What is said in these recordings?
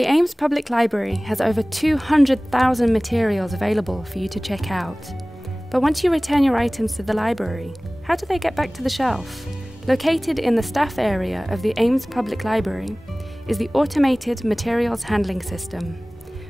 The Ames Public Library has over 200,000 materials available for you to check out. But once you return your items to the library, how do they get back to the shelf? Located in the staff area of the Ames Public Library is the Automated Materials Handling System.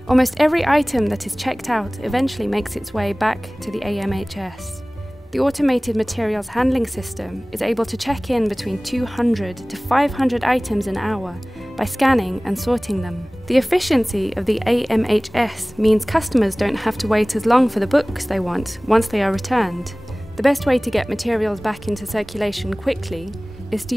Almost every item that is checked out eventually makes its way back to the AMHS. The automated materials handling system is able to check in between 200 to 500 items an hour by scanning and sorting them. The efficiency of the AMHS means customers don't have to wait as long for the books they want once they are returned. The best way to get materials back into circulation quickly is to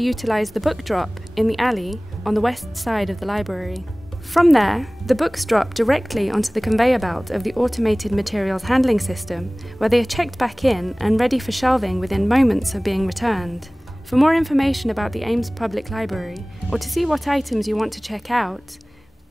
utilise the book drop in the alley on the west side of the library. From there, the books drop directly onto the conveyor belt of the automated materials handling system, where they are checked back in and ready for shelving within moments of being returned. For more information about the Ames Public Library, or to see what items you want to check out,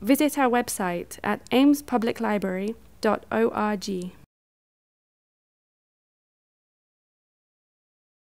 visit our website at amespubliclibrary.org.